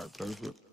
All right, perfect.